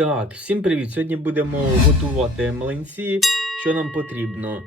Так, всім привіт! Сьогодні будемо готувати млинці. Що нам потрібно?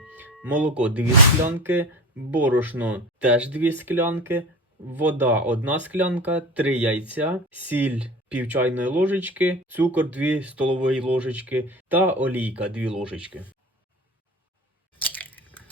Молоко 2 склянки, борошно теж 2 склянки, вода 1 склянка, 3 яйця, сіль пів чайної ложечки, цукор 2 столової ложечки та олійка 2 ложечки.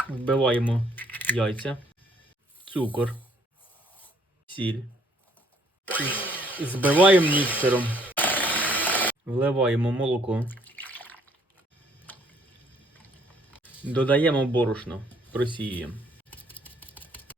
Вбиваємо яйця, цукор, сіль. Збиваємо міксером. Вливаємо молоко. Додаємо борошно. Просіюємо.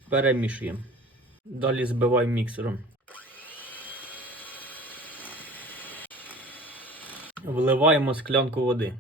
Перемішуємо. Далі збиваємо міксером. Вливаємо склянку води.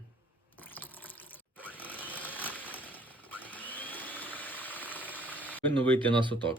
Повинно вийти у нас отак.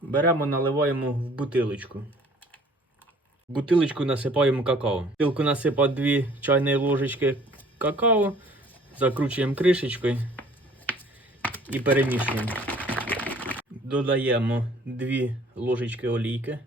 Беремо, наливаємо в бутилочку. Бутилочку насипаємо какао. Бутилку насипав 2 чайні ложечки какао, закручуємо кришечкою і перемішуємо. Додаємо 2 ложечки олійки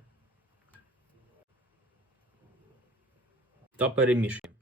та перемішуємо.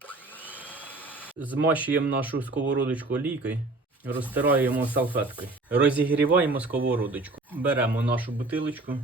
Змащуємо нашу сковородочку олійкою, розтираємо салфеткою. Розігріваємо сковородочку. Беремо нашу бутилочку.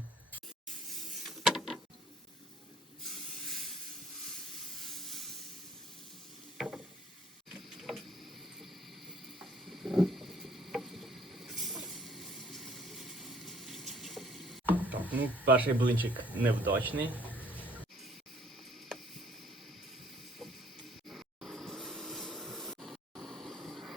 Ну, перший блинчик невдачний.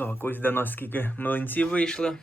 Так, ось до нас скільки млинців вийшли.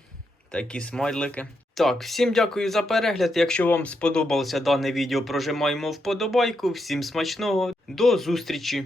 Такі смайлики. Так, всім дякую за перегляд. Якщо вам сподобалося дане відео, прожимаємо вподобайку. Всім смачного. До зустрічі!